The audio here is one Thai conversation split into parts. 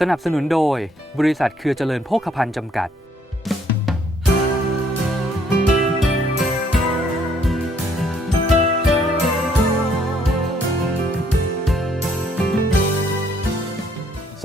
สนับสนุนโดย บริษัทเครือเจริญโภคภัณฑ์จำกัด ส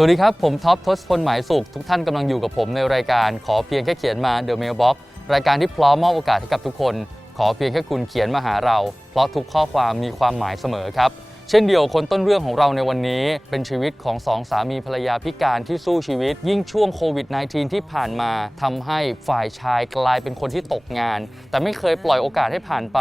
วัสดีครับ ผมท็อปทศพลหมายสุข ทุกท่านกำลังอยู่กับผมในรายการขอเพียงแค่เขียนมา The Mailbox รายการที่พร้อมมอบโอกาสให้กับทุกคน ขอเพียงแค่คุณเขียนมาหาเรา เพราะทุกข้อความมีความหมายเสมอครับ เช่นเดียวคนต้นเรื่องของเราในวันนี้ เป็นชีวิตของสองสามีภรรยาพิการที่สู้ชีวิต ยิ่งช่วงโควิด -19 ที่ผ่านมาทำให้ฝ่ายชายกลายเป็นคนที่ตกงาน แต่ไม่เคยปล่อยโอกาสให้ผ่านไป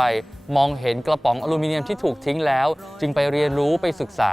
มองเห็นกระป๋องอลูมิเนียมที่ถูกทิ้งแล้ว จึงไปเรียนรู้ไปศึกษา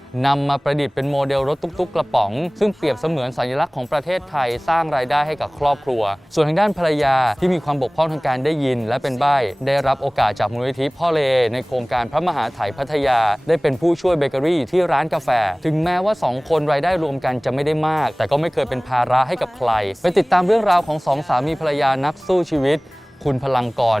นำมาประดิษฐ์เป็นโมเดลรถตุ๊กๆ กระป๋อง ซึ่งเปรียบเสมือนสัญลักษณ์ของประเทศไทยสร้างรายได้ให้กับครอบครัว ส่วนทางด้านภรรยาที่มีความบกพร่องทางการได้ยิน และเป็นใบ้ได้รับโอกาสจากมูลนิธิพ่อเลในโครงการพระมหาไถยพัทยา ได้เป็นผู้ช่วยเบเกอรี่ที่ร้านกาแฟ ถึงแม้ว่าสองคนรายได้รวมกันจะไม่ได้มาก แต่ก็ไม่เคยเป็นภาระให้กับใคร ไปติดตามเรื่องราวของสองสามีภรรยานักสู้ชีวิต คุณพลังกร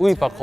อุ้ยประโค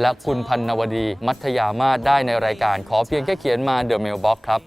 และคุณพันนวดี มัธยามาศได้ในรายการ ขอเพียงแค่เขียนมา The Mailbox ครับ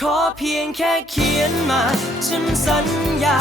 ขอเพียงแค่เขียนมา ฉันสัญญา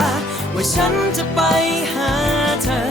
ว่าฉันจะไปหาเธอ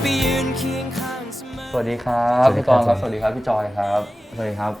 ไปยืนเคียงข้างเสมอ สวัสดีครับสวัสดีพี่กครับรณ์ครับ สวัสดีครับพี่จอยครับสวัสดีครับ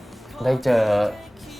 ได้เจอ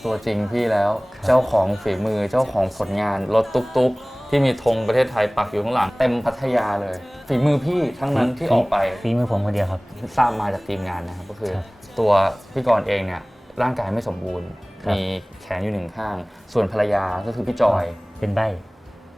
ตัวจริงพี่แล้ว เจ้าของฝีมือเจ้าของผลงานรถตุ๊กๆ ที่มีธงประเทศไทยปักอยู่ข้างหลัง เต็มพัทยาเลย ฝีมือพี่ทั้งนั้นที่ออกไปฝีมือผมคนเดียวครับ ทราบมาจากทีมงานนะครับก็คือ ครับตัวพี่กรณ์เองเนี่ยร่างกายไม่สมบูรณ์ ครับ มีแขนอยู่หนึ่งข้าง ส่วนภรรยาก็คือพี่จอย เป็นใบ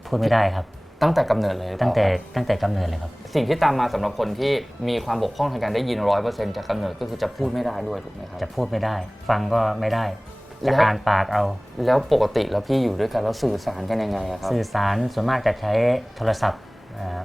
พูดไม่ได้ครับ ตั้งแต่กำเนิดเลยหรือเปตั้ล่างแต่ครับตั้งแต่กำเนิดเลยครับ สิ่งที่ตามมาสำหรับคนที่มีความบกพร่องทางการได้ยินร้อยเปอร์เซ็นต์จากกำเนิดก็คือจะพูดไม่ได้ด้วยถูกไหมครับ จะพูดไม่ได้ ฟังก็ไม่ได้แล้ จะวอ่านปากเอา แล้วปกติแล้วพี่อยู่ด้วยกันแล้วสื่อสารกันยังไงอะครับ สื่อสารส่วนมากจะใช้โทรศัพท์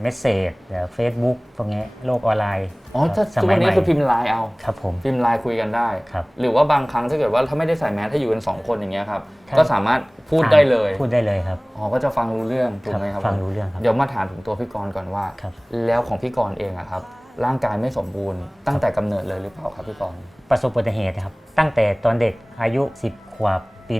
เมสเซจเฟซบุ๊กพวกนี้โลกออนไลน์ อ๋อ ถ้าสทุกมัวัยนใหนี้ม่คือพิมพ์ไลน์เอา ครับผม พิมพ์ไลน์คุยกันได้ครับหรือว่าบางครั้งถ้าเกิดว่าถ้าไม่ได้ใส่แมสถ้าอยู่กันสองคนอย่างเงี้ยครับครับ ก็สามารถพูดได้เลย พูดได้เลยครับ อ๋อ ก็จะฟังรู้เรื่องถูกไหมครับ ฟังรู้เรื่องครับ เดี๋ยวมาถามถึงตัวพี่กรณ์ก่อนว่าครับแล้วของพี่กรณ์เองอะครับ ร่างกายไม่สมบูรณ์ ตั้งแต่กำเนิดเลยหรือเปล่าครับพี่กรณ์ประสบอุบัติเหตุนะครับ ตั้งแต่ตอนเด็กอายุ 10 ขวบปี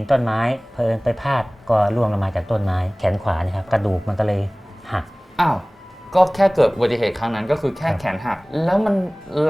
นต้นไม้เพลินไปพลาดก็ร่วงลงมาจากต้นไม้ แขนขวานะครับกระดูกมันก็เลยหัก อ้าวก็แค่เกิดอุบัติเหตุครั้งนั้นก็คือแค่ครับแขนหัก แล้วมัน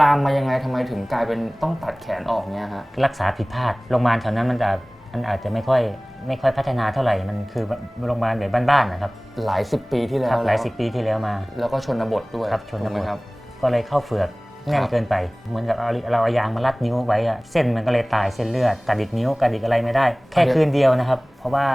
ลามมายังไงทำไมถึงกลายเป็นต้องตัดแขนออกเนี่ยฮะรักษาผิดพลาดโรงพยาบาลแถวนั้นมันจะมันอาจจะไม่ค่อยไม่ค่อยพัฒนาเท่าไหร่มันคือโรงพยาบาลแบบบ้านๆนะครับหลายสิบปีที่แล้ควรับหลายสิบปีที่แล้วมา แล้วก็ชนบทด้วยครับชนบท ถูกไหมครับ ก็เลยเข้าเฟือกแน่นครับเกินไป เหมือนกับเอาเราเอายางมารัดนิ้วไว้อะเส้นมันก็เลยตายเส้นเลือดกระดิกนิ้วกระดิกอะไรไม่ได้ แค่คืนเดียวนะครับ เพราะว่า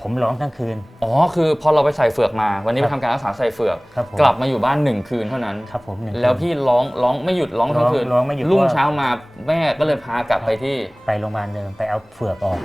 ผมร้องทั้งคืน อ๋อ คือพอเราไปใส่เฟือกมา วันนี้คไปรับทำการรักษาใส่เฟือกครับผมกลับมาอยู่บ้านหนึ่งคืนเท่านั้น ครับผมหนึ่งแล้วคืนพี่ร้องร้องไม่หยุดร้องทั้งคืนร้องร้องไม่หยุดรุ่งว่าเช้ามาแม่ก็เลยพากลับไปที่ ไปโรงพยาบาลเดิมไปเอาเฟือกออก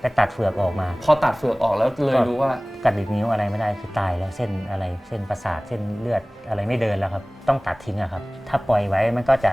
ไปตัดเฟือกออกมา พอตัดเฟือกออกแล้วเลยก็รู้ว่ากระดิกนิ้วอะไรไม่ได้คือตายแล้วเส้นอะไรเส้นประสาทเส้นเลือดอะไรไม่เดินแล้วครับ ต้องตัดทิ้งอะครับ ถ้าปล่อยไว้มันก็จะ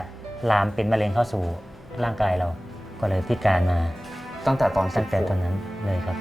ลามเป็นมะเร็งเข้าสู่ร่างกายเราก็เลยพิการมาตั้งแต่ตอนสิตั้บงแต่ขวตอบนนั้นเลยครับ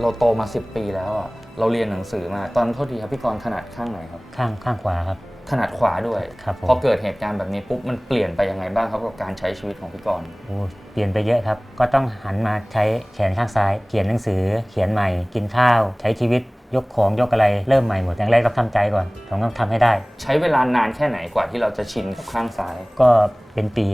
เราโตมา 10 ปีแล้วอะเราเรียนหนังสือมาตอนโทษทีครับพี่กรณ์ถนัดข้างไหนครับ ข้างข้างขวาครับ ถนัดขวาด้วย ครับผม พอเกิดเหตุการณ์แบบนี้ปุ๊บมันเปลี่ยนไปยังไงบ้างครับกับการใช้ชีวิตของพี่กรณ์ โอ้เปลี่ยนไปเยอะครับ ก็ต้องหันมาใช้แขนข้างซ้าย เขียนหนังสือ เขียนใหม่ กินข้าว ใช้ชีวิต ยกของยกอะไรเริ่มใหม่หมดอย่างแรกต้องทำใจก่อนผมต้องทำให้ได้ ใช้เวลานานแค่ไหนกว่าที่เราจะชินกับข้างซ้าย ก็เป็นปี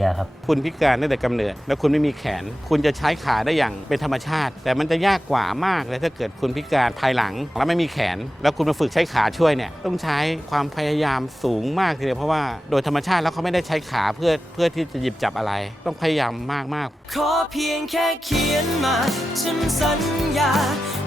อะครับ คุณพิการตั้งแต่กำเนิด แล้วคุณไม่มีแขน คุณจะใช้ขาได้อย่างเป็นธรรมชาติ แต่มันจะยากกว่ามากเลยถ้าเกิดคุณพิการภายหลัง แล้วไม่มีแขน แล้วคุณมาฝึกใช้ขาช่วยเนี่ยต้องใช้ความพยายามสูงมากทีเดียวเพราะว่าโดยธรรมชาติแล้วเขาไม่ได้ใช้ขาเพื่อเพื่อที่จะหยิบจับอะไร ต้องพยายามมากมากๆขอเพียงแค่เขียนมาฉันสัญญา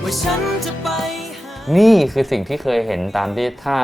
ว่าฉันจะไปหา นี่คือสิ่งที่เคยเห็นตามที่ถ้า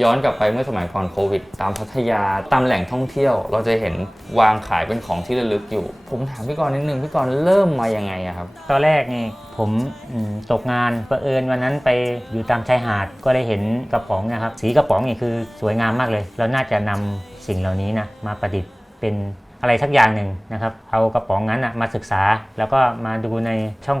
ย้อนกลับไปเมื่อสมัยก่อนโควิด ตามพัทยาตามแหล่งท่องเที่ยว เราจะเห็นวางขายเป็นของที่ระลึกอยู่ ผมถามพี่กรณ์นิดนึงพี่กรณ์เริ่มมายังไงอะครับ ตอนแรกนี่ผมอืมตกงานประเอิญวันนั้นไปอยู่ตามชายหาดก็ได้เห็นกระป๋องนะครับ สีกระป๋องนี่คือสวยงามมากเลย เราน่าจะนำสิ่งเหล่านี้นะมาประดิษฐ์เป็นอะไรสักอย่างหนึ่งนะครับ เอากระป๋องนั้นนะมาศึกษา แล้วก็มาดูในช่อง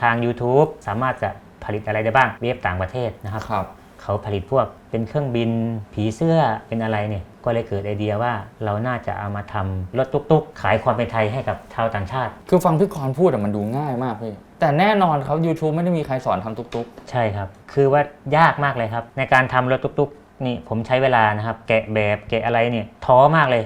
ทาง YouTube สามารถจะ ผลิตอะไรได้บ้างเว็บต่างประเทศนะครับครับเขาผลิตพวกเป็นเครื่องบินผีเสื้อเป็นอะไรเนี่ยก็เลยเกิดไอเดียว่าเราน่าจะเอามาทำรถตุ๊กๆ ขายความเป็นไทยให้กับชาวต่างชาติ คือฟังพี่กรณ์พูดอะมันดูง่ายมากพี่แต่แน่นอนครับ YouTube ไม่ได้มีใครสอนทำตุ๊กใช่ครับ คือว่ายากมากเลยครับ ในการทำรถตุ๊กๆ นี่ผมใช้เวลานะครับ แกะแบบแกะอะไรเนี่ยท้อมากเลย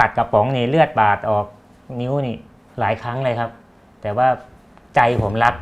ตัดกระป๋องนี่เลือดบาดออกนิ้วนี่หลายครั้งเลยครับ แต่ว่าใจผมรัก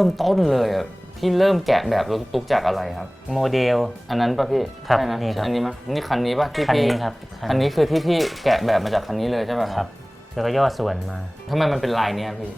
ริ่มต้นเลยอะพี่เริ่มแกะแบบรถตุ๊กๆจากอะไรครับ โมเดล อันนั้นป่ะพี่ครับใช่ไหมนี่ครับ อันนี้มั้ยนี่คันนี้ป่ะที่คันพี่นี้ครับคันนี้คือที่พี่แกะแบบมาจากคันนี้เลยใช่ป่ะครับแล้วก็ย่อส่วนมาทำไมมันเป็นลายเนี้ยพี่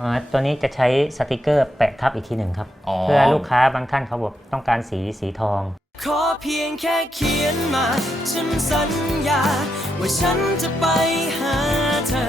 อ่าตัวนี้จะใช้สติกเกอร์แปะทับอีกทีหนึ่งครับ อ๋อ เพื่อลูกค้าบางท่านเขาบอกต้องการสีสีทอง ขอเพียงแค่เขียนมา ฉันสัญญา ว่าฉันจะไปหาเธอ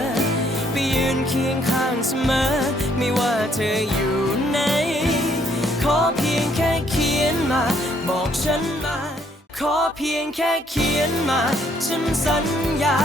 ไปยืนเคียงข้างเสมอ ไม่ว่าเธออยู่ไหนข อเพียงแค่เขียนมา บอกฉันมา ขอเพียงแค่เขียนมา ฉันสัญญา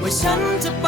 ว่าฉันจะไป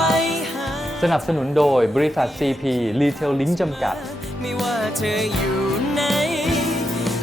หา สนับสนุนโดยบริษัท CP Retail Link จำกัด ไม่ว่าเธออยู่ไหน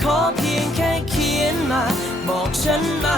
ขอเพียงแค่เขียนมา บอกฉันมา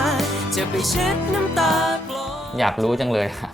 จะไปเช็ดน้ำตาปลอบอยากรู้จังเลยอะ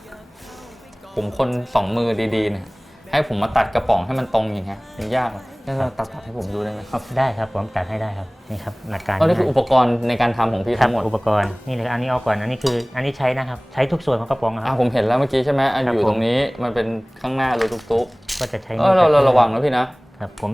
ผมคนสองมือดีๆเนี่ยให้ผมมาตัดกระป๋องให้มันตรงอย่างเงี้ยมันยากไหมงั้ นเราตัดตัดให้ผมดูได้ไหมครับ ได้ครับผมตัดให้ได้ครับนี่ครับหลักการอ๋อนี่คืออุปกรณ์ในการทำของพี่ครับทั้งหมดอุปกรณ์นี่เลยอันนี้เอาก่อนอันนี้คืออันนี้ใช้นะครับใช้ทุกส่วนของกระป๋องนะคอะรับผมเห็นแล้วเมื่อกี้ใช่ไหมอันครับอยู่ผมตรงนี้มันเป็นข้างหน้ารถตุ๊กก็จะใช้ๆเออเราเราระวังนะพี่นะครับผม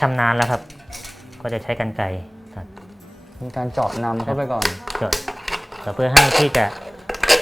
ชำนาญแล้วครับ ก็จะใช้กันไกรตัดมีการเจาะนำเข้าไปก่อนเจาะเพื่อให้ที่จะ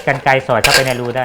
กันไกรสอดเข้าไปในรูได้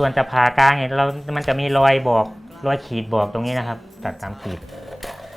ส่วนจะผ่ากลางเนี่ยเรา มันจะมีรอยบอกรอยขีดบอกตรงนี้นะครับ ตัดตามขีด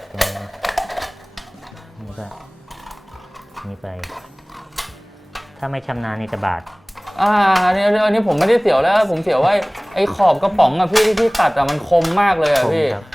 ตรงนี้นะนี่ก็นี่ไป ถ้าไม่ชำนาญนี่จะบาด อ่าอันนี้อันนี้ผมไม่ได้เสียวแล้ว ผมเสียวว่าไอ้ขอบกระป๋องอะพี่ที่พี่ตัดอะมันคมมากเลยอะคมพี่ครับ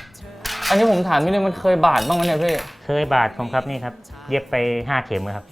อันนี้ผมถามนิดนึงมันเคยบาดบ้างไหมเนี่ยพี่ เคยบาดผมครับนี่ครับ เย็บไป5เข็มครับ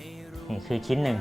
นี่คือชิ้นหนึ่ง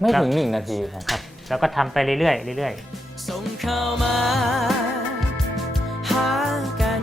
ไม่ถึงหนึ่งนาทีครับ ครับ แล้วก็ทำไปเรื่อยๆเรื่อย ส่งเข้ามา หากัน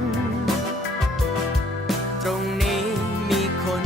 ตรงนี้มีคน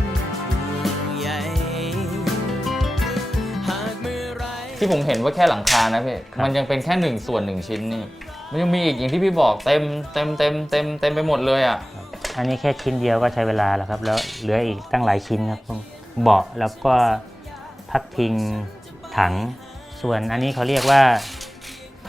ห่วงใยหากเมื่อไรที่ผมเห็นว่าแค่หลังคานะพี่มันยังเป็นแค่หนึ่งส่วนหนึ่งชิ้นนี่ มันยังมีอีกอย่างที่พี่บอกเต็มเต็มเต็มเต็มเต็มไปหมดเลยอะๆอันนี้แค่ชิ้นเดียวก็ใช้เวลาแล้วครับ แล้วเหลืออีกตั้งหลายชิ้นครับต้องเบาะแล้วก็พักพิงถัง ส่วนอันนี้เขาเรียกว่า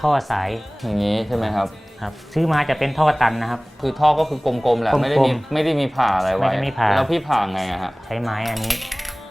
ท่อสายอย่างนี้ใช่ไหมครับครับ ซื้อมาจะเป็นท่อตันนะครับ คือท่อก็คือกลมๆแหละกลมๆไม่ได้มีไม่ได้มีผ่าอะไรไว้ไม่ได้มีผ่า แล้วพี่ผ่าไงอะฮะใช้ไม้อันนี้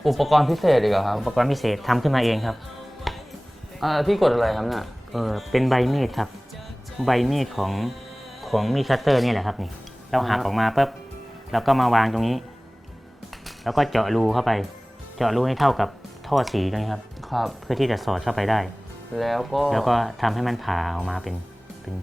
อุปกรณ์พิเศษอีกเหรอครับอุปกรณ์พิเศษทำขึ้นมาเองครับอ่าพี่กดอะไรครับเนี่ยเออเป็นใบมีดครับ ใบมีดของของมีดคัตเตอร์นี่แหละครับนี่ เราหักออกมาปุ๊บแล้วก็มาวางตรงนี้ แล้วก็เจาะรูเข้าไป เจาะรูให้เท่ากับท่อสีตรงนี้ครับ ครับ เพื่อที่จะสอดเข้าไปได้ แล้วก็ แล้วก็ทำให้มันผ่าออกมาเป็นเป็น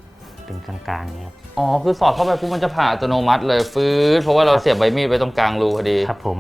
เป็นกลางๆอย่างนี้ครับ อ๋อ คือสอดเข้าไปปุ๊บมันจะผ่าอัตโนมัติเลยฟืดเพราะว่าเราเสียบใบมีดไว้ตรงกลางรูพอดี ครับผม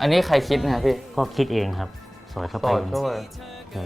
อันนี้ใครคิดนะพี่ ก็คิดเองครับสอดเข้าสไปอดเข้าไปเลย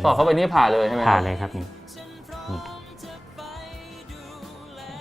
สอดเข้าไปนี่ผ่าเลยใช่ไหมครับผ่าเลยครับนี่นี่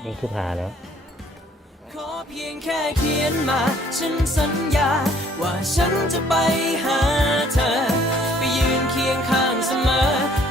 นี่คือผ่าแล้ว ขอเพียงแค่เขียนมา ฉันสัญญา ว่าฉันจะไปหาเธอ ไปยืนเคียงข้างเสมอ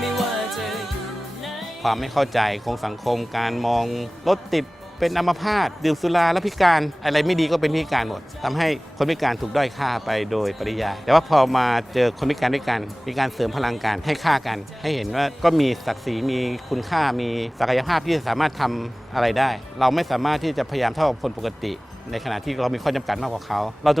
ไม่ว่าเธอยู่ไหนความไม่เข้าใจของสังคมการมองรถติดเป็นอัมพาตดื่มสุราแล้วพิการอะไรไม่ดีก็เป็นพิการหมดทำให้คนพิการถูกด้อยค่าไปโดยปริยาย แต่ว่าพอมาเจอคนพิการด้วยกัน มีการเสริมพลังกันให้ค่ากัน ให้เห็นว่าก็มีศักดิ์ศรีมีคุณค่ามีศักยภาพที่จะสามารถทำอะไรได้ เราไม่สามารถที่จะพยายามเท่ากับคนปกติ ในขณะที่เรามีข้อจำกัดมากกว่าเขา เราต้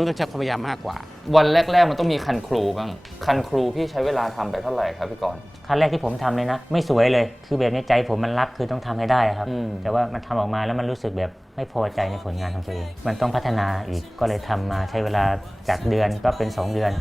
องใช้ความพยายามมากกว่า วันแรก ๆ มันต้องมีคันครูบ้างคันครูพี่ใช้เวลาทำไปเท่าไหร่ครับพี่กรณ์ขั้นแรกที่ผมทำเลยนะ ไม่สวยเลยคือแบบในใจผมมันรักคือต้องทำให้ได้ครับ อืม แต่ว่ามันทำออกมาแล้วมันรู้สึกแบบไม่พอใจในผลงานของตัวเอง มันต้องพัฒนาอีกก็เลยทำมาใช้เวลาจากเดือนก็เป็น 2 เดือน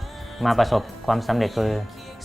มาประสบความสำเร็จคือ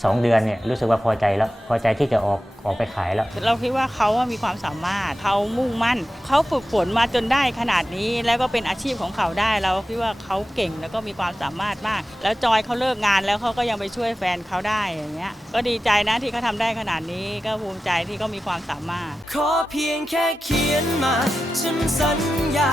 2 เดือนเนี่ยรู้สึกว่าพอใจแล้วพอใจที่จะออกออกไปขายแล้ว เราคิดว่าเขาอะมีความสามารถเขามุ่งมั่นเขาฝึกฝนมาจนได้ขนาดนี้ แล้วก็เป็นอาชีพของเขาได้เราคิดว่าเขาเก่งแล้วก็มีความสามารถมาก แล้วจอยเขาเลิกงานแล้วเขาก็ยังไปช่วยแฟนเขาได้อย่างเงี้ยก็ดีใจนะที่เขาทำได้ขนาดนี้ก็ภูมิใจที่เขามีความสามารถ ขอเพียงแค่เขียนมาฉันสัญญา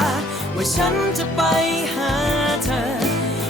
ว่าฉันจะไปหาเธอ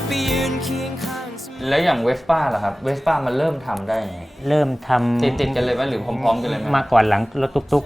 ไปยืนเคียงข้างเสมอ แล้วอย่างเวสป้าล่ะครับเวสป้ามันเริ่มทำได้ไงเริ่มทำติดติดๆกันเลยไหมหรือพร้อมๆกันเลยไหมมาก่อนหลังรถตุ๊ก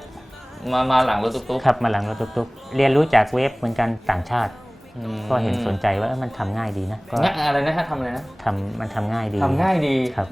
มามาหลังรถตุ๊กๆครับมาหลังรถตุ๊กๆเรียนรู้จากเว็บเหมือนกันต่างชาติ ๆอืมก็เห็นสนใจว่าเอ้ยมันทำง่ายดีนะก็ง่ายอะไรนะฮะทำอะไรนะทำมันทำง่ายดีทำง่ายดีครับ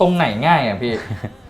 ตรงไหนง่ายอะพี่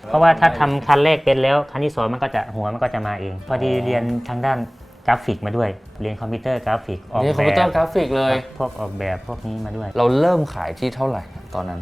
เพราะว่าถ้าทำคันแรกเป็นแล้วคันที่สองมันก็จะหัวมันก็จะมาเอง พอดีเรียนทางด้าน กราฟิกมาด้วย เรียนคอมพิวเตอร์กราฟิกออกนี่คอมแบพิวเตอร์กบราฟิกเลย พวกออกแบบพวกนี้มาด้วย เราเริ่มขายที่เท่าไหร่ครับตอนนั้น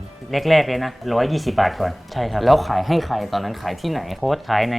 แรกๆเลยนะ 120 บาทก่อนใช่ครับแล้วขายให้ใครตอนนั้นขายที่ไหน โพสต์ขายใน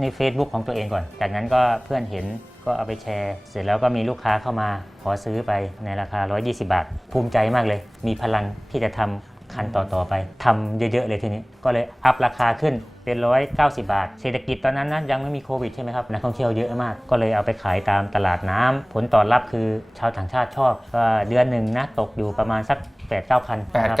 ใน Facebook ของตัวเองก่อน จากนั้นก็เพื่อนเห็นก็เอาไปแชร์ เสร็จแล้วก็มีลูกค้าเข้ามาขอซื้อไปในราคา 120 บาท ภูมิใจมากเลย มีพลังที่จะทำ คันต่อๆไปทำเยอะๆเลยทีนี้ ก็เลยอัพราคาขึ้นเป็น 190 บาท เศรษฐกิจตอนนั้นนะยังไม่มีโควิดใช่ไหมครับนักท่องเที่ยวเยอะมาก ก็เลยเอาไปขายตามตลาดน้ำผลตอบรับคือชาวต่างชาติชอบก็เดือนหนึ่งนะตกอยู่ประมาณสัก8 9 0 0 0 8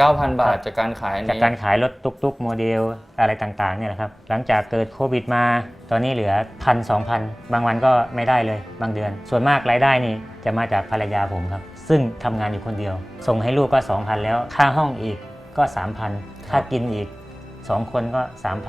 9 0 0 0บาทจากการขายอันจากนี้การขายรถตุ๊กๆ โมเดลอะไรต่างๆเนี่ยแหละครับ หลังจากเกิดโควิดมา ตอนนี้เหลือพันสองพันบางวันก็ไม่ได้เลยบางเดือน ส่วนมากรายได้นี่จะมาจากภรรยาผมครับ ซึ่งทำงานอยู่คนเดียว ส่งให้ลูกก็ 2,000 แล้วค่าห้องอีก ก็3,000ค่ากินอีก 2 คนก็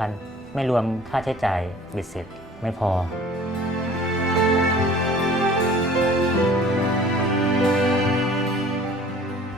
3,000 ไม่รวมค่าใช้จ่ายเบ็ดเสร็จไม่พอ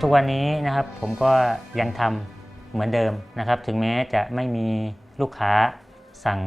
ทุกวันนี้นะครับผมก็ยังทำเหมือนเดิมนะครับ ถึงแม้จะไม่มีลูกค้าสั่ง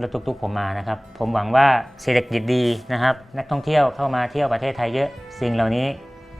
รถตุ๊กๆผมมานะครับ ผมหวังว่าเศรษฐกิจดีนะครับ นักท่องเที่ยวเข้ามาเที่ยวประเทศไทยเยอะ สิ่งเหล่านี้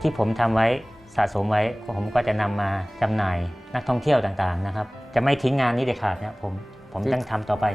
ที่ผมทำไว้ สะสมไว้ผมก็จะนำมาจำหน่ายนักท่องเที่ยวต่างๆนะครับ จะไม่ทิ้งงานนี้เด็ดขาดนะผมผมต้องทำต่อไป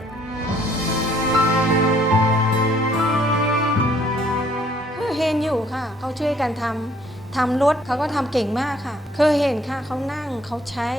ก็เห็นอยู่ค่ะเขาช่วยกันทำทำรถเขาก็ทำเก่งมากค่ะ เคยเห็นค่ะเขานั่งเขาใช้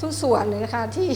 ทุกส่วนเลยค่ะที่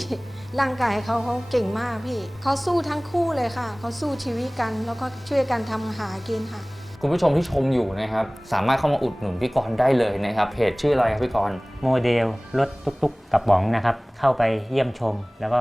ร่างกายเขาเขาเก่งมากพี่เขาสู้ทั้งคู่เลยค่ะเขาสู้ชีวิตกันแล้วก็ช่วยกันทำหากินค่ะ คุณผู้ชมที่ชมอยู่นะครับ สามารถเข้ามาอุดหนุนพี่กรณ์ได้เลยนะครับ เพจชื่ออะไรครับพี่กรณ์โมเดลรถตุ๊กๆกระป๋องนะครับ เข้าไปเยี่ยมชม แล้วก็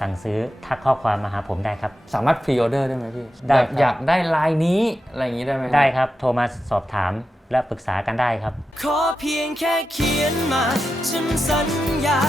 สั่งซื้อทักข้อความมาหาผมได้ครับ สามารถพรีออเดอร์ได้ไหมพี่ได้แบบครับ อยากได้ลายนี้อะไรอย่างนี้ได้ไหมครับ ได้ครับโทรมาสอบถามและปรึกษากันได้ครับ ขอเพียงแค่เขียนมา ฉันสัญญา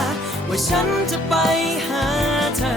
ว่าฉันจะไปหาเธอ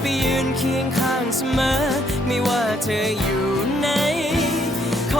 ไปยืนเคียงข้างเสมอ ไม่ว่าเธออยู่ไหนข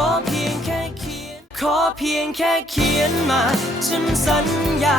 อเพียงแค่เขียน ขอเพียงแค่เขียนมา ฉันสัญญา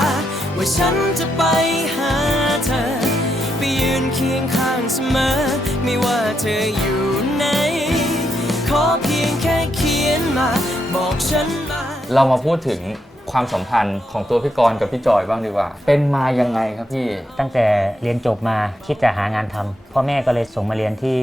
ว่าฉันจะไปหาเธอ ไปยืนเคียงข้างเสมอ ไม่ว่าเธออยู่ไหน ขอเพียงแค่เขียนมา บอกฉันมา เรามาพูดถึงความสัมพันธ์ของตัวพี่กรณ์กับพี่จอยบ้างดีกว่า เป็นมายังไงครับพี่ ตั้งแต่เรียนจบมาคิดจะหางานทำพ่อแม่ก็เลยส่งมาเรียนที่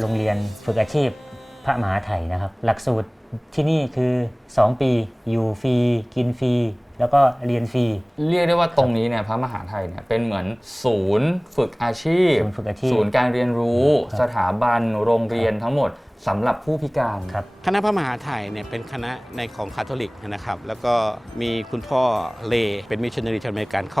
โรงเรียนฝึกอาชีพพ ระมหาไทยนะครับ หลักสูตรที่นี่คือ 2 ปี อยู่ฟรี กินฟรี แล้วก็เรียนฟรี เรียกได้ว่าตรงนี้เนี่ยพระมหาไทยเนี่ยเป็นเหมือนศูนย์ฝึกอาชีพ ศูนย์ฝึกอาชีพศูนย์การเรียนรู้ครับสถาบันโรงเรียนทั้งหมดสำหรับผู้พิการครับ คณะพระมหาไทยเนี่ยเป็นคณะในของคาทอลิกนะครับ แล้วก็มีคุณพ่อเลเป็นมิชชันนารีชาวอเมริกันเข้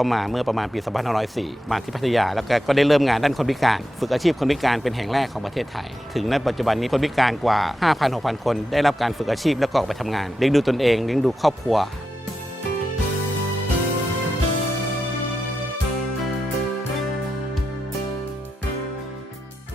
ามาเมื่อประมาณปี 2504 มาที่พัทยา แล้วก็ก็ได้เริ่มงานด้านคนพิการ ฝึกอาชีพคนพิการเป็นแห่งแรกของประเทศไทย ถึงในปัจจุบันนี้คนพิการกว่า 5,000-6,000 คนได้รับการฝึกอาชีพแล้วก็ออกไปทำงานเลี้ยงดูตนเองเลี้ยงดูครอบครัว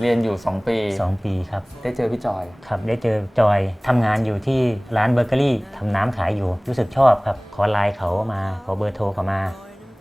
เรียนอยู่ 2 ปี2ปีครับ ได้เจอพี่จอย ครับได้เจอจอยทำงานอยู่ที่ร้านเบเกอรี่ทำน้ำขายอยู่รู้สึกชอบครับ ขอไลน์เขามาขอเบอร์โทรเขามา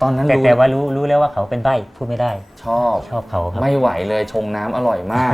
ตอนนั้นแต่รู้แต่ว่ารู้รู้แล้วว่าเขาเป็นใบ้พูดไม่ได้ชอบ ชอบเขาครับ ไม่ไหวเลยชงน้ำอร่อยมาก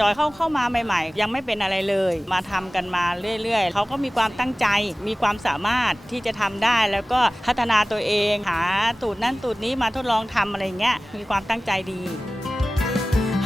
จอยเข้าเข้ามาใหม่ๆ ยังไม่เป็นอะไรเลย มาทำกันมาเรื่อยๆ เขาก็มีความตั้งใจ มีความสามารถที่จะทำได้ แล้วก็พัฒนาตัวเอง หาตูดนั่นตูดนี้มาทดลองทำอะไรเงี้ย มีความตั้งใจดี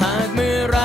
หากเมื่อไหร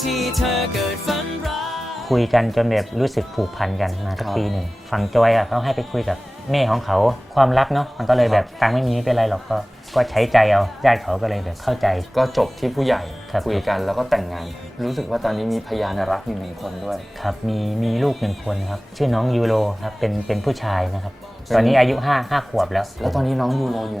ที่เธอเกิดฝันร้าย คุยกันจนแบบรู้สึกผูกพันกันมาสักครับปีหนึ่งฝั่งจอยอะเขาให้ไปคุยกับแม่ของเขาความรักเนาะมันก็เลยแบบตังค์ไม่มีไม่เป็นไรหรอกก็ก็ใช้ใจเอาญาติเขาก็เลยแบบเข้าใจ ก็จบที่ผู้ใหญ่ครับ คุยกันแล้วก็แต่งงานกันรู้สึกว่าตอนนี้มีพยานรักอยู่หนึ่งคนด้วย ครับมีมีลูกหนึ่งคนครับ ชื่อน้องยูโรครับเป็นเป็นผู้ชายนะครับเป็น ตอนนี้อายุ5้าห้าขวบแล้ว แล้วตอนนี้น้องยูโรอยู่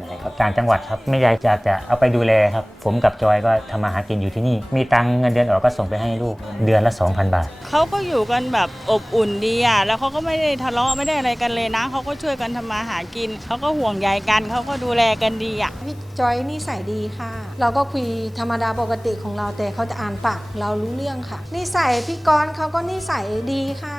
ไหนครับ ต่างจังหวัดครับ ไม่อยากจะจะเอาไปดูแลครับ ผมกับจอยก็ทำมาหากินอยู่ที่นี่ มีตังค์เงินเดือนออกก็ส่งไปให้ลูกเดือนละ 2,000 บาท เขาก็อยู่กันแบบอบอุ่นดีอะ แล้วเขาก็ไม่ได้ทะเลาะไม่ได้อะไรกันเลยนะ เขาก็ช่วยกันทำมาหากิน เขาก็ห่วงใยกัน เขาก็ดูแลกันดีอะ พี่จอยนิสัยดีค่ะ เราก็คุยธรรมดาปกติของเราแต่เขาจะอ่านปากเรารู้เรื่องค่ะนิสัยพี่กรณ์เขาก็นิสัยดีค่ะ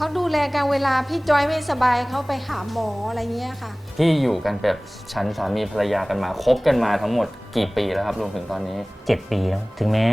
เขาดูแลกันเวลาพี่จอยไม่สบายเขาไปหาหมออะไรเงี้ยค่ะ ที่อยู่กันแบบฉันสามีภรรยากันมาคบกันมาทั้งหมดกี่ปีแล้วครับรวมถึงตอนนี้7ปีแล้ว ถึงแม้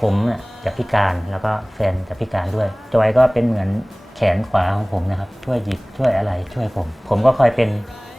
ผมน่ะจะพิการแล้วก็แฟนจะพิการด้วย จอยก็เป็นเหมือนแขนขวาของผมนะครับ ช่วยหยิบช่วยอะไรช่วยผม ผมก็คอยเป็น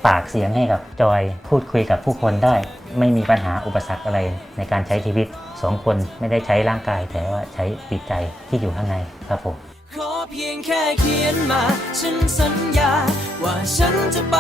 ปากเสียงให้กับจอยพูดคุยกับผู้คนได้ ไม่มีปัญหาอุปสรรคอะไรในการใช้ชีวิตสองคนไม่ได้ใช้ร่างกายแต่ว่าใช้จิตใจที่อยู่ข้างในครับผม ขอเพียงแค่เขียนมา ฉันสัญญา ว่าฉันจะไป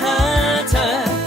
หาเธอ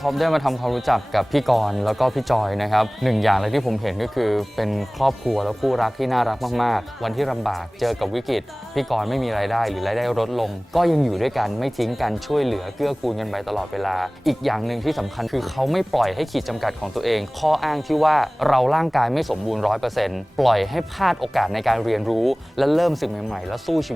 ท็อปได้มาทำความรู้จักกับพี่กรณ์แล้วก็พี่จอยนะครับหนึ่งอย่างเลยที่ผมเห็นก็คือเป็นครอบครัวและคู่รักที่น่ารักมากๆ วันที่ลำบากเจอกับวิกฤต พี่กรณ์ไม่มีรายได้หรือรายได้ลดลง ก็ยังอยู่ด้วยกันไม่ทิ้งกันช่วยเหลือเกื้อกูลกันไปตลอดเวลา อีกอย่างหนึ่งที่สำคัญคือเขาไม่ปล่อยให้ขีดจำกัดของตัวเอง ข้ออ้างที่ว่าเราร่างกายไม่สมบูรณ์ร้อยเปอร์เซ็นต์ปล่อยให้พลาดโอกาสในการเรียนรู้ และเริ่มสิ่งใหม่ๆ แล้วสู้ชี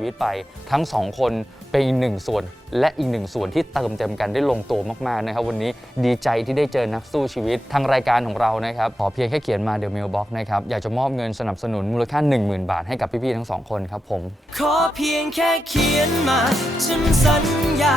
วิตไป ทั้งสองคน เป็นอีกหนึ่งส่วน และอีกหนึ่งส่วนที่เติมเต็มกันได้ลงตัวมากๆนะครับ วันนี้ดีใจที่ได้เจอนักสู้ชีวิตทางรายการของเรานะครับขอเพียงแค่เขียนมาเด e m เมลบ็อกนะครับอยากจะมอบเงินสนับสนุนมูลค่า 10,000 บาทให้กับพี่ๆทั้งสองคนครับผมขอเพียงแค่เขียนมาฉันสัญญา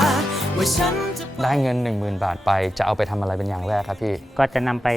ว่าฉันจะได้เงิน 10,000 บาทไปจะเอาไปทำอะไรเป็นอย่างแรกครับพี่ ก็จะนำไป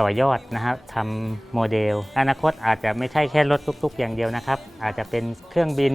ต่อยอดนะครับทำโมเดล อนาคตอาจจะไม่ใช่แค่รถตุกๆ อย่างเดียวนะครับ อาจจะเป็นเครื่องบิน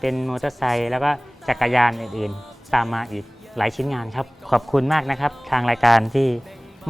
เป็นมอเตอร์ไซค์แล้วก็ จักรยานอื่นๆ ตามมาอีกหลายชิ้นงานครับ ขอบคุณมากนะครับ ทางรายการที่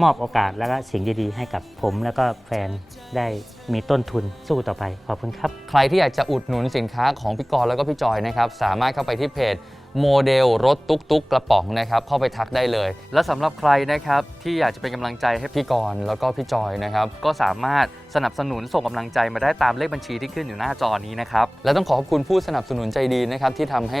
มอบโอกาสและก็สิ่งดีๆให้กับผมแล้วก็แฟนได้มีต้นทุนสู้ต่อไป ขอบคุณครับ ใครที่อยากจะอุดหนุนสินค้าของพี่กรณ์แล้วก็พี่จอยนะครับ สามารถเข้าไปที่เพจ โมเดลรถตุ๊กตุ๊กกระป๋องนะครับเข้าไปทักได้เลย และสำหรับใครนะครับที่อยากจะเป็นกำลังใจให้พี่กรณ์แล้วก็พี่จอยนะครับก็สามารถสนับสนุนส่งกำลังใจมาได้ตามเลขบัญชีที่ขึ้นอยู่หน้าจอนี้นะครับและต้องขอขอบคุณผู้สนับสนุนใจดีนะครับที่ทำให้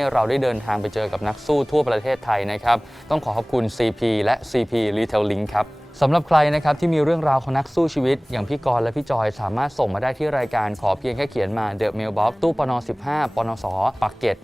เราได้เดินทางไปเจอกับนักสู้ทั่วประเทศไทยนะครับต้องขอขอบคุณ CP และ CP Retailing ครับ สำหรับใครนะครับที่มีเรื่องราวของนักสู้ชีวิต อย่างพี่กรณ์และพี่จอยสามารถส่งมาได้ที่รายการขอเพียงแค่เขียนมา The Mailbox ตู้ปน15ปนสปักเกต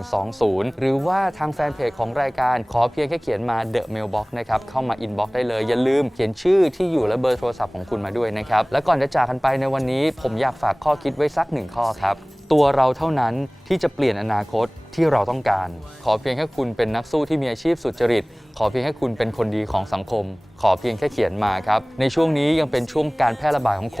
11120 หรือว่าทางแฟนเพจของรายการขอเพียงแค่เขียนมา The Mailbox นะครับเข้ามาอินบ็อกได้เลย อย่าลืมเขียนชื่อที่อยู่และเบอร์โทรศัพท์ของคุณมาด้วยนะครับและก่อนจะจากกันไปในวันนี้ ผมอยากฝากข้อคิดไว้สักหนึ่งข้อครับตัวเราเท่านั้นที่จะเปลี่ยนอนาคต ที่เราต้องการ ขอเพียงแค่คุณเป็นนักสู้ที่มีอาชีพสุจริต ขอเพียงแค่คุณเป็นคนดีของสังคม ขอเพียงแค่เขียนมาครับ ในช่วงนี้ยังเป็นช่วงการแพร่ระบาดของโค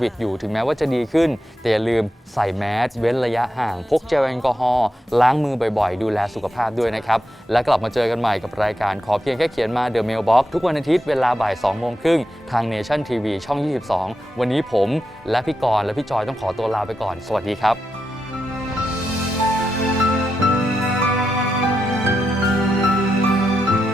วิดอยู่ ถึงแม้ว่าจะดีขึ้น แต่อย่าลืมใส่แมสเว้นระยะห่าง พกเจลแอลกอฮอล์ ล้างมือบ่อยๆ ดูแลสุขภาพด้วยนะครับ และกลับมาเจอกันใหม่กับรายการ ขอเพียงแค่เขียนมา The Mailbox ทุกวันอาทิตย์เวลาบ่าย2โมงครึ่งทาง Nation TV ช่อง 22 วันนี้ผม และพี่กรณ์และพี่จอยต้องขอตัวลาไปก่อน สวัสดีครับ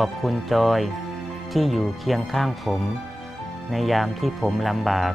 ขอบคุณจอยที่อยู่เคียงข้างผม ในยามที่ผมลำบาก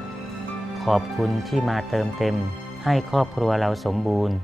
ขอบคุณที่มาเติมเต็มให้ครอบครัวเราสมบูรณ์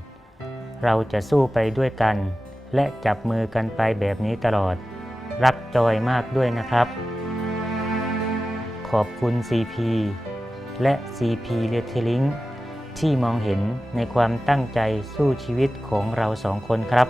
เราจะสู้ไปด้วยกัน และจับมือกันไปแบบนี้ตลอด รักจอยมากด้วยนะครับ ขอบคุณ CP และ CP r e t a i l i n g ที่มองเห็นในความตั้งใจสู้ชีวิตของเราสองคนครับ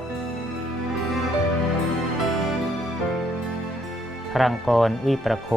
รังกรวิประโค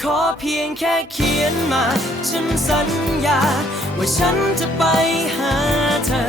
ขอเพียงแค่เขียนมา ฉันสัญญา ว่าฉันจะไปหาเธอ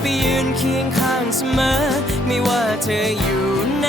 ไปยืนเคียงข้างเสมอ ไม่ว่าเธออยู่ไหน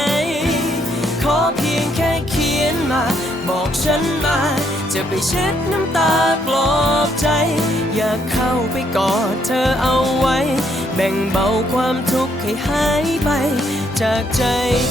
ขอเพียงแค่เขียนมา บอกฉันมา จะไปเช็ดน้ำตาปลอบใจ อยากเข้าไปกอดเธอเอาไว้ แบ่งเบาความทุกข์ให้หายไป จากใจ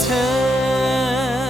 เธอ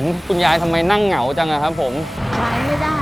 ห็นคุณยายทำไมนั่งเหงาจังอะครับผม ขายไม่ได้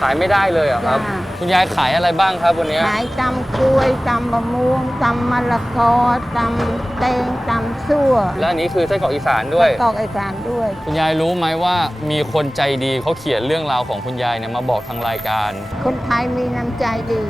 ขายไม่ได้เลยเหรอะครับ จ้าคุณยายขายอะไรบ้างครับวันเนี้ยขายตำกล้วยตำมะม่วงตำมะละกอตำแตงตำซั่วและอันนี้คือไส้กรอกอีสานด้วย ตอกไอสานด้วย คุณยายรู้ไหมว่ามีคนใจดีเขาเขียนเรื่องราวของคุณยายเนี่ยมาบอกทางรายการ คนไทยมีน้ำใจดี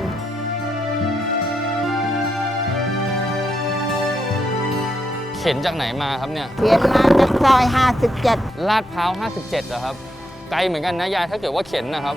เข็นจากไหนมาครับเนี่ย เขียนมาจากซอย 57 ลาดพร้าว 57เหรอครับ ไกลเหมือนกันนะยายถ้าเกิดว่าเข็นนะครับ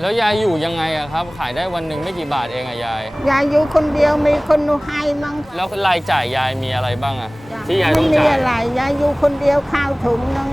แล้วยายอยู่ยังไงอะครับ ขายได้วันหนึ่งไม่กี่บาทเองอะยาย ยายอยู่คนเดียวมีคนหนูให้มั้งแล้วรายจ่ายยายมีอะไรบ้างอะที่ยายไม่ต้องมีจ่ายอะไร ยายอยู่คนเดียวข้าวถุงนึง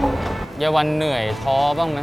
ยายวันเหนื่อยท้อบ้างไหม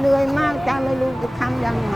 เหนื่อยมากจ้าไม่รู้จะทำยังไง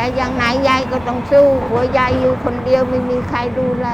แต่อย่างไหนยายก็ต้องสู้หัวยายอยู่คนเดียวไม่มีใครดูแล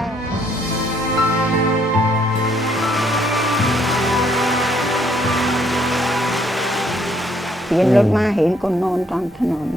เขียนรถมาเห็นคนนอนตามถนน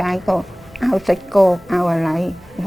ยายก็เอาสโกปเอาอะไร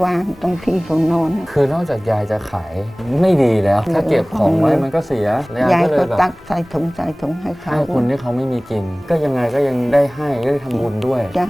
วางตรงที่เขานอน คือนอกจากยายจะขายไม่ดีแล้ว ถ้าเก็บของไว้มันก็เสียแล้วยายก็เลก็ยแบบตักใส่ถุงใส่ถุงให้เขาให้คนที่เขาไม่มีกิน ก็ยังไงก็ยังได้ให้ได้ทำบุญด้วยจ้ะ